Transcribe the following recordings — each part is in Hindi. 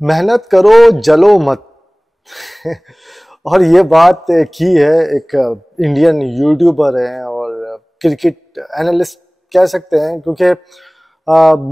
मेहनत करो, जलो मत। और ये बात की है, एक इंडियन यूट्यूबर है और क्रिकेट एनालिस्ट कह सकते हैं, क्योंकि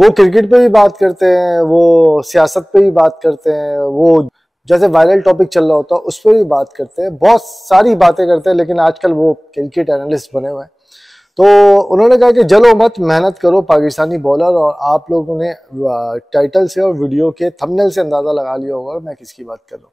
वो क्रिकेट पे भी बात करते हैं, वो सियासत पे भी बात करते हैं, वो जैसे वायरल टॉपिक चल रहा होता है, उस पर भी बात करते हैं, बहुत सारी बातें करते हैं, लेकिन आजकल वो क्रिकेट एनालिस्ट बने हुए हैं। तो उन्होंने कहा कि जलो मत, मेहनत करो, पाकिस्तानी बॉलर और आप लोगों ने टाइटल से और वीडियो के थंबनेल से अंदाज़ा लगा लिया होगा मैं किसकी बात कर रहा हूँ।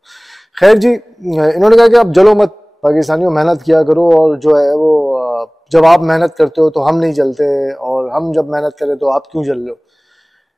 खैर जी, इन्होंने कहा कि आप जलो मत, पाकिस्तानियों, मेहनत किया करो और जो है वो जब आप मेहनत करते हो तो हम नहीं जलते और हम जब मेहनत करें तो आप क्यों जल रहे हो?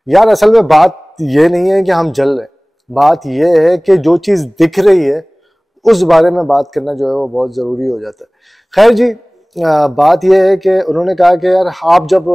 यार असल में बात ये नहीं है कि हम जल रहे बात यह है कि जो चीज़ दिख रही है, उस बारे में बात करना जो है वो बहुत ज़रूरी हो जाता है। खैर जी बात यह है कि उन्होंने कहा कि यार आप जब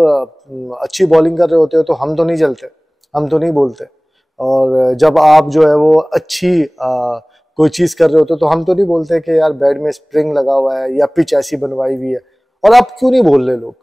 अच्छी बॉलिंग कर रहे होते हो तो हम तो नहीं चलते हम तो नहीं बोलते। और जब आप जो है वो अच्छी आ, कोई चीज़ कर रहे होते हो तो हम तो नहीं बोलते कि यार बेड में स्प्रिंग लगा हुआ है या पिच ऐसी बनवाई हुई है। और आप क्यों नहीं बोल रहे लोग?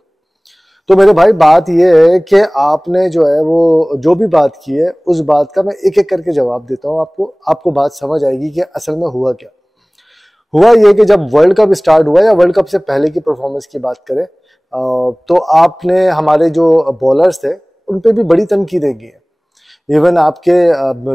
तो मेरे भाई बात यह है कि आपने जो है वो जो भी बात की है उस बात का मैं एक एक करके जवाब देता हूँ आपको। आपको बात समझ आएगी कि असल में हुआ क्या। हुआ ये कि जब वर्ल्ड कप स्टार्ट हुआ या वर्ल्ड कप से पहले की परफॉर्मेंस की बात करें तो आपने हमारे जो बॉलर्स थे, उन पर भी बड़ी तनकीदें की है। इवन आपके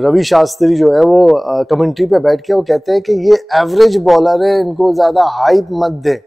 रवि शास्त्री जो है, वो कमेंट्री पे बैठ के वो कहते हैं कि ये एवरेज बॉलर है, इनको ज़्यादा हाइप मत दे।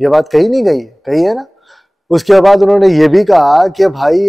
ये बात कही नहीं गई है, कही है ना? उसके बाद उन्होंने ये भी कहा कि भाई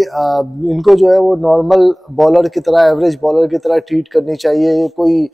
इनको जो है वो नॉर्मल बॉलर की तरह एवरेज बॉलर की तरह ट्रीट करनी चाहिए कोई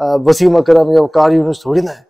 वसीम अकरम या कार यूनुस थोड़ी ना है।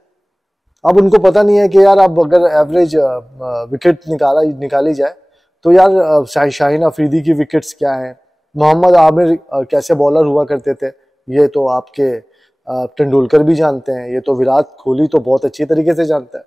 अब उनको पता नहीं है कि यार अब अगर एवरेज विकेट निकाला, निकाली जाए तो यार शाहीन अफरीदी की विकेट्स क्या हैं? मोहम्मद आमिर कैसे बॉलर हुआ करते थे? ये तो आपके तेंदुलकर भी जानते हैं। ये तो विराट कोहली तो बहुत अच्छी तरीके से जानता है।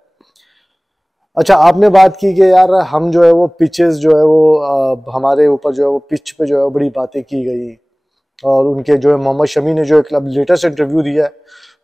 अच्छा आपने बात की कि यार हम जो है वो पिचेस जो है वो हमारे ऊपर जो है वो पिच पे जो है बड़ी बातें की गई। और उनके जो है मोहम्मद शमी ने जो एक लेटेस्ट इंटरव्यू दिया है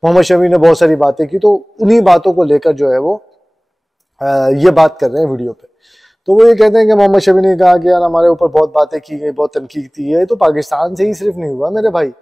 मोहम्मद शमी ने बहुत सारी बातें की तो उन्हीं बातों को लेकर जो है वो आ, ये बात कर रहे हैं वीडियो पे। तो वो ये कहते हैं कि मोहम्मद शमी ने कहा कि यार हमारे ऊपर बहुत बातें की गई बहुत तनकीद की है तो पाकिस्तान से ही सिर्फ़ नहीं हुआ मेरे भाई।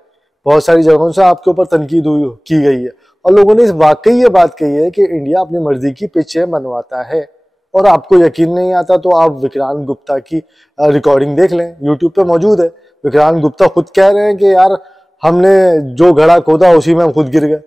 बहुत सारी जगहों से आपके ऊपर तनकीद हुई की गई है। और लोगों ने इस वाकई ये बात कही है कि इंडिया अपनी मर्ज़ी की पिचें बनवाता है। और आपको यकीन नहीं आता तो आप विक्रांत गुप्ता की रिकॉर्डिंग देख लें यूट्यूब पे मौजूद है। विक्रांत गुप्ता खुद कह रहे हैं कि यार, हमने जो घड़ा खोदा, उसी में हम खुद गिर गए।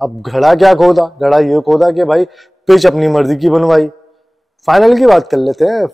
अब घड़ा क्या खोदा? घड़ा ये खोदा कि भाई, पिच अपनी मर्ज़ी की बनवाई। फाइनल की बात कर लेते हैं।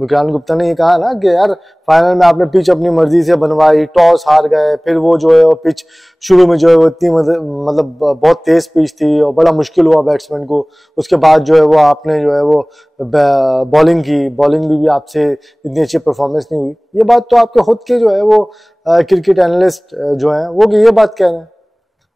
विक्रांत गुप्ता ने ये कहा ना कि यार फाइनल में आपने पिच अपनी मर्ज़ी से बनवाई टॉस हार गए फिर वो जो है वो पिच शुरू में जो है वो इतनी मतलब बहुत तेज पिच थी और बड़ा मुश्किल हुआ बैट्समैन को। उसके बाद जो है वो आपने जो है वो बॉलिंग की। बॉलिंग भी, भी आपसे इतनी अच्छी परफॉर्मेंस नहीं हुई। ये बात तो आपके खुद के जो है वो क्रिकेट एनालिस्ट जो है वो ये बात कह रहे हैं।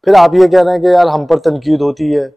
फिर आप ये कह रहे हैं कि यार हम पर तनकीद होती है।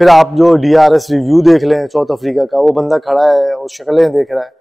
फिर आप जो डीआरएस रिव्यू देख लें साउथ अफ्रीका का, वो बंदा खड़ा है और शक्लें देख रहा है।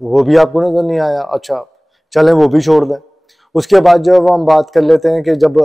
वो भी आपको नज़र नहीं आया। अच्छा चलें, वो भी छोड़ दें। उसके बाद जब हम बात कर लेते हैं कि जब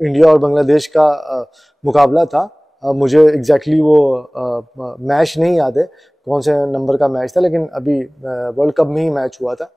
इंडिया और बांग्लादेश का मुकाबला था मुझे एग्जैक्टली वो मैच नहीं याद है कौन से नंबर का मैच था, लेकिन अभी वर्ल्ड कप में ही मैच हुआ था।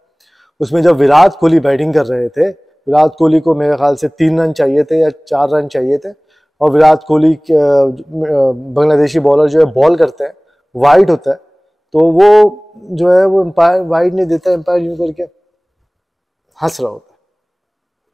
उसमें जब विराट कोहली बैटिंग कर रहे थे, विराट कोहली को मेरे ख्याल से तीन रन चाहिए थे या चार रन चाहिए थे और विराट कोहली बांग्लादेशी बॉलर जो है बॉल करते हैं वाइट होता है। तो वो जो है, वो एम्पायर वाइट नहीं देता एम्पायर यूँ करके हंस रहा होता है।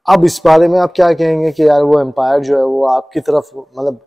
अब इस बारे में आप क्या कहेंगे कि यार, वो एम्पायर जो है, वो आपकी तरफ़ मतलब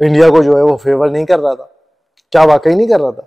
इंडिया को जो है, वो फेवर नहीं कर रहा था। क्या वाकई नहीं कर रहा था?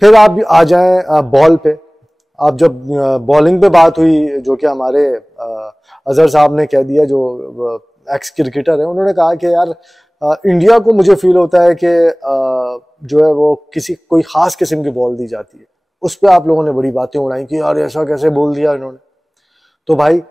फिर आप आ जाएँ बॉल पे। आप जब बॉलिंग पे बात हुई, जो कि हमारे अजहर साहब ने कह दिया, जो एक्स क्रिकेटर है, उन्होंने कहा कि यार इंडिया को मुझे फील होता है कि जो है वो किसी, कोई खास किस्म की बॉल दी जाती है। उस पर आप लोगों ने बड़ी बातें उड़ाई कि यार, ऐसा कैसे बोल दिया इन्होंने? तो भाई,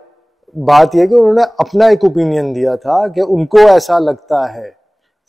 बात यह कि उन्होंने अपना एक ओपिनियन दिया था कि उनको ऐसा लगता है।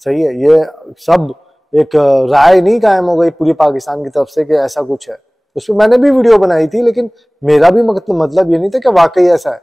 सही है, ये सब एक राय नहीं कायम हो गई पूरी पाकिस्तान की तरफ़ से कि ऐसा कुछ है। उसमें मैंने भी वीडियो बनाई थी, लेकिन मेरा भी मतलब ये नहीं था कि वाकई ऐसा है।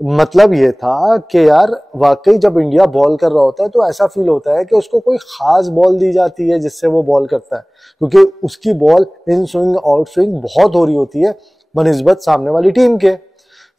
मतलब ये था कि यार, वाकई जब इंडिया बॉल कर रहा होता है तो ऐसा फील होता है कि उसको कोई खास बॉल दी जाती है जिससे वो बॉल करता है। क्योंकि उसकी ball in swing out swing बहुत हो रही होती है बनस्बत सामने वाली टीम के।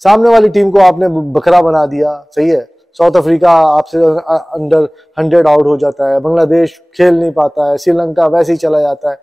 सामने वाली टीम को आपने बकरा बना दिया, सही है। साउथ अफ्रीका आपसे अंडर हंड्रेड आउट हो जाता है बांग्लादेश खेल नहीं पाता है श्रीलंका वैसे ही चला जाता है।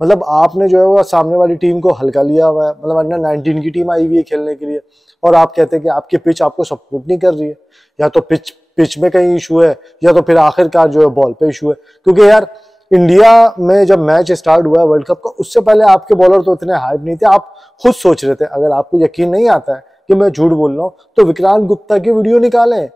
मतलब आपने जो है वो सामने वाली टीम को हल्का लिया हुआ है। मतलब अंडर नाइनटीन की टीम आई हुई है खेलने के लिए। और आप कहते हैं कि आपकी पिच आपको सपोर्ट नहीं कर रही है। या तो पिच पिच में कहीं इशू है, या तो फिर आखिरकार जो है बॉल पे इशू है। क्योंकि यार, इंडिया में जब मैच स्टार्ट हुआ है वर्ल्ड कप का, उससे पहले आपके बॉलर तो इतने हाइप नहीं थे। आप खुद सोच रहे थे, अगर आपको यकीन नहीं आता है कि मैं झूठ बोल रहा हूँ तो विक्रांत गुप्ता की वीडियो निकालें।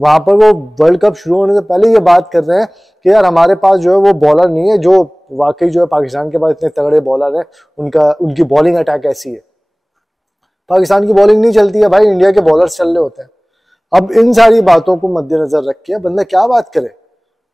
वहाँ पर वो वर्ल्ड कप शुरू होने से पहले ये बात कर रहे हैं कि यार हमारे पास जो है वो बॉलर नहीं है, जो वाकई जो है पाकिस्तान के पास इतने तगड़े बॉलर है, उनका, उनकी बॉलिंग अटैक ऐसी है। पाकिस्तान की बॉलिंग नहीं चलती है भाई, इंडिया के बॉलर्स चल रहे होते हैं। अब इन सारी बातों को मद्देनजर रख के बंदा क्या बात करे?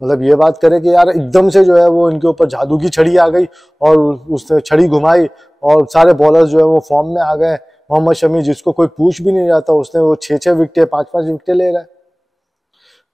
मतलब ये बात करे कि यार एकदम से जो है वो इनके ऊपर जादू की छड़ी आ गई और उसने छड़ी घुमाई और सारे बॉलर जो है वो फॉर्म में आ गए मोहम्मद शमी, जिसको कोई पूछ भी नहीं जाता उसने वो छह छह विकटे पाँच पाँच विकटे ले रहा है।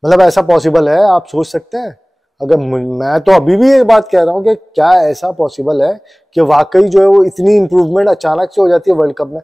मतलब ऐसा पॉसिबल है, आप सोच सकते हैं। अगर मैं तो अभी भी एक बात कह रहा हूँ कि क्या ऐसा पॉसिबल है कि वाकई जो है वो इतनी इम्प्रूवमेंट अचानक से हो जाती है वर्ल्ड कप में?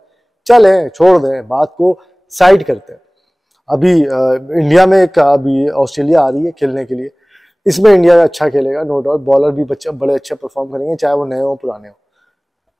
चले छोड़ दें, बात को साइड करते हैं। अभी इंडिया में एक अभी ऑस्ट्रेलिया आ रही है खेलने के लिए। इसमें इंडिया अच्छा खेलेगा नो डाउट बॉलर भी बच्चे, बड़े अच्छे परफॉर्म करेंगे, चाहे वो नए हो, पुराने हो।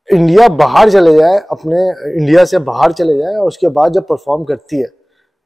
इंडिया बाहर चले जाए, अपने इंडिया से बाहर चले जाए और उसके बाद जब परफॉर्म करती है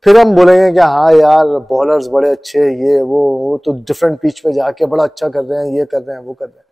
फिर हम बोलेंगे कि हाँ यार बॉलर्स बड़े अच्छे ये, वो वो तो डिफरेंट पिच पे जाके बड़ा अच्छा कर रहे हैं, ये कर रहे हैं, वो कर रहे हैं।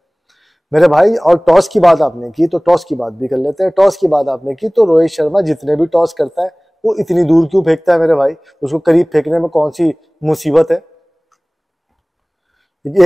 मेरे भाई, और टॉस की बात आपने की तो टॉस की बात भी कर लेते हैं। टॉस की बात आपने की तो रोहित शर्मा जितने भी टॉस करता है, वो इतनी दूर क्यों फेंकता है मेरे भाई? उसको करीब फेंकने में कौन सी मुसीबत है?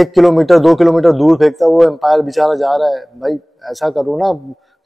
एक किलोमीटर, दो किलोमीटर दूर फेंकता है, वो एम्पायर बेचारा जा रहा है। भाई, ऐसा करो ना,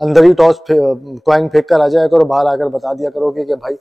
अंदर ही टॉस क्वाइंग फेंक कर आ जाया करो, बाहर आकर बता दिया करो कि भाई,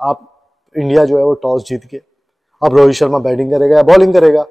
आप इंडिया जो है वो टॉस जीत के। अब रोहित शर्मा बैटिंग करेगा या बॉलिंग करेगा।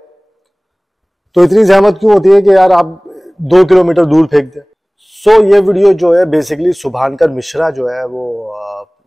तो इतनी जहमत क्यों होती है कि यार आप दो किलोमीटर दूर फेंक दे? सो so, ये वीडियो जो है बेसिकली सुभानकर मिश्रा जो है वो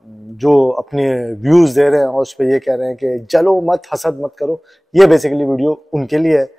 जो अपने व्यूज़ दे रहे हैं और उस पर ये कह रहे हैं कि जलो मत हसद मत करो। ये बेसिकली वीडियो उनके लिए है।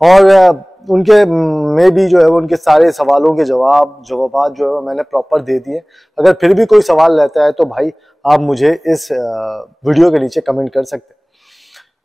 और उनके, में भी जो है वो उनके सारे सवालों के जवाब जवाब जो है मैंने प्रॉपर दे दिए। अगर फिर भी कोई सवाल रहता है तो भाई आप मुझे इस वीडियो के नीचे कमेंट कर सकते हैं।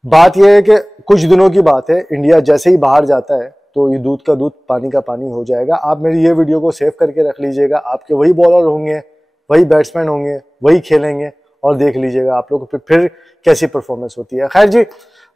बात यह है कि कुछ दिनों की बात है इंडिया जैसे ही बाहर जाता है तो ये दूध का दूध पानी का पानी हो जाएगा। आप मेरी ये वीडियो को सेव करके रख लीजिएगा। आपके वही बॉलर होंगे, वही बैट्समैन होंगे, वही खेलेंगे और देख लीजिएगा आप लोग। फिर फिर कैसी परफॉर्मेंस होती है। खैर जी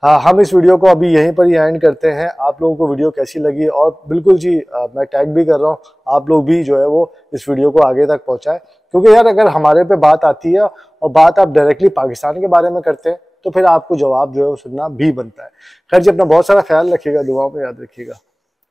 हाँ हम इस वीडियो को अभी यहीं पर ही एंड करते हैं। आप लोगों को वीडियो कैसी लगी? और बिल्कुल जी आ, मैं टैग भी कर रहा हूँ। आप लोग भी जो है वो इस वीडियो को आगे तक पहुँचाए। क्योंकि यार अगर हमारे पे बात आती है और बात आप डायरेक्टली पाकिस्तान के बारे में करते हैं तो फिर आपको जवाब जो है वो सुनना भी बनता है। खैर जी अपना बहुत सारा ख्याल रखिएगा दुआओं में याद रखिएगा।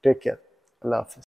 टेक केयर अल्लाह हाफिज।